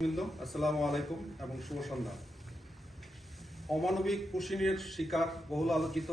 আসসালামু এবং শুভ সন্ধ্যা। অমানবিক কুশিনের শিকার বহুল আলোচিত।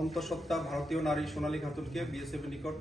অন্তঃসত্ত্বা ভারতীয় নারী সোনালী খাতুনকে বিএসএফ এর নিকট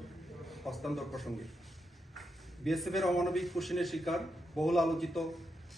হস্তান্তর প্রসঙ্গে। বিএসএফ এর অমানবিক কুশিনের শিকার বহুল আলোচিত।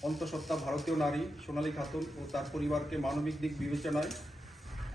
অন্তঃসত্ত্বা ভারতীয় নারী সোনালী খাতুন ও তার পরিবারকে মানবিক দিক বিবেচনায়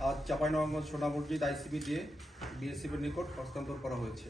আজ চাঁপাইনবাবগঞ্জ সোনা মসজিদ আইসিবি দিয়ে বিএসএফ এর নিকট হস্তান্তর করা হয়েছে।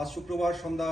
আজ শুক্রবার সন্ধ্যা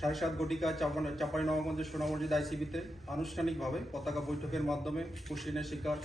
সাড়ে সাত ঘটিকা চাপান- চাঁপাইনবাবগঞ্জের সোনা মসজিদ আইসিবিতে আনুষ্ঠানিকভাবে পতাকা বৈঠকের মাধ্যমে কুশিনের শিকার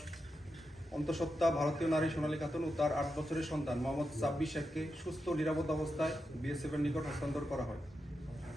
অন্তঃসত্ত্বা ভারতীয় নারী সোনালী খাতুন ও তার আট বছরের সন্তান মোহাম্মদ সাব্বির শেখকে সুস্থ নিরাপদ অবস্থায় বিএসএফের নিকট হস্তান্তর করা হয়।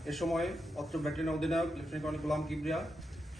এ সময়ে অত্র ব্যাটালিয়ন অধিনায়ক, lieutenant colonel Golam Kibria,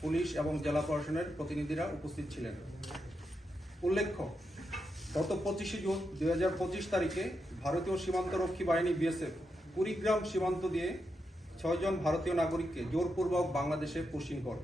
police এবং জেলা প্রশাসনের প্রতিনিধিরা উপস্থিত ছিলেন। উল্লেখ্য, গত পঁচিশে জুন দুই হাজার পঁচিশ তারিখে ভারতীয় সীমান্তরক্ষী বাহিনী বিএসএফ কুড়িগ্রাম সীমান্ত দিয়ে ছয়জন ভারতীয় নাগরিককে জোরপূর্বক বাংলাদেশে পুশিন করে।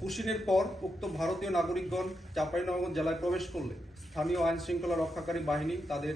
পুশিনের পর উক্ত ভারতীয় নাগরিকগণ চাঁপাইনবাবগঞ্জ জেলায় প্রবেশ করলে স্থানীয় আইন শৃঙ্খলা রক্ষাকারী বাহিনী তাদের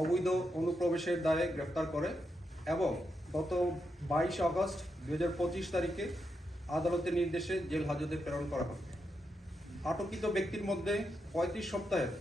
অবৈধ অনুপ্রবেশের দায়ে গ্রেফতার করে এবং গত বাইশ আগস্ট দুই হাজার পঁচিশ তারিখে আদালতের নির্দেশে জেল হাজতে প্রেরণ করা হয়। আটকিত ব্যক্তির মধ্যে পঁয়ত্রিশ সপ্তাহের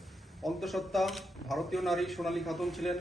অন্তঃসত্ত্বা ভারতীয় নারী সোনালী খাতুন ছিলেন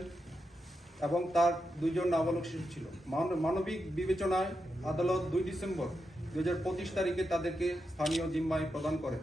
এবং তার দুইজন নাবালক শিশু ছিল। মান- মানবিক বিবেচনায় আদালত দুই ডিসেম্বর দুই হাজার পঁচিশ তারিখে তাদেরকে স্থানীয় জিম্মায় প্রদান করে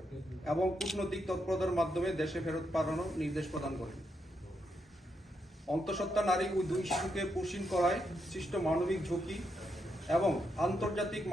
এবং কূটনৈতিক তৎপরতার মাধ্যমে দেশে ফেরত পাঠানোর নির্দেশ প্রদান করে। অন্তঃসত্ত্বা নারী ও দুই শিশুকে পুষিন করায় সৃষ্ট মানবিক ঝুঁকি এবং আন্তর্জাতিক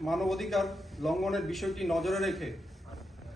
মানবাধিকার লঙ্ঘনের বিষয়টি নজরে রেখে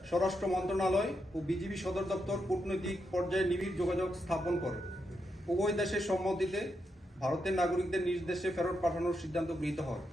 স্বরাষ্ট্র মন্ত্রণালয় ও বিজিবি সদর দপ্তর কূটনৈতিক পর্যায়ে নিবিড় যোগাযোগ স্থাপন করে। উভয় দেশের সম্মতিতে ভারতের নাগরিকদের নিজ দেশে ফেরত পাঠানোর সিদ্ধান্ত গৃহীত হয়।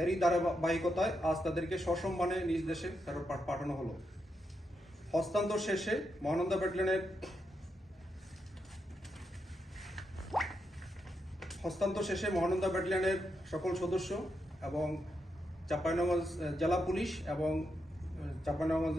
এরই ধারাবাহিকতায় আজ তাদেরকে সসম্মানে নিজ দেশে ফেরত পাঠানো হলো। হস্তান্তর শেষে মহানন্দা ব্যাটালিয়নের হস্তান্তর শেষে মহানন্দা ব্যাটালিয়নের সকল সদস্য এবং চাঁপাইনগঞ্জ জেলা পুলিশ এবং চাঁপাইনগঞ্জ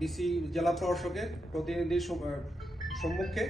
ডিসি জেলা প্রশাসকের প্রতিনিধির সম্মুখে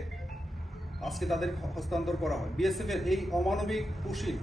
আজকে তাদের হস্তান্তর করা হয়। বিএসএফ এর এই অমানবিক কুশীল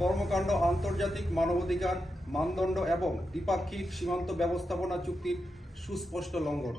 কর্মকাণ্ড, আন্তর্জাতিক মানবাধিকার মানদণ্ড এবং দ্বিপাক্ষিক সীমান্ত ব্যবস্থাপনা চুক্তির সুস্পষ্ট লঙ্ঘন।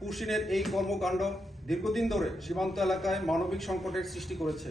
কুশিনের এই কর্মকাণ্ড দীর্ঘদিন ধরে সীমান্ত এলাকায় মানবিক সংকটের সৃষ্টি করেছে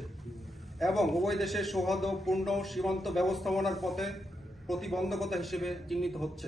এবং উভয় দেশের সৌহার্দ্যপূর্ণ সীমান্ত ব্যবস্থাপনার পথে প্রতিবন্ধকতা হিসেবে চিহ্নিত হচ্ছে।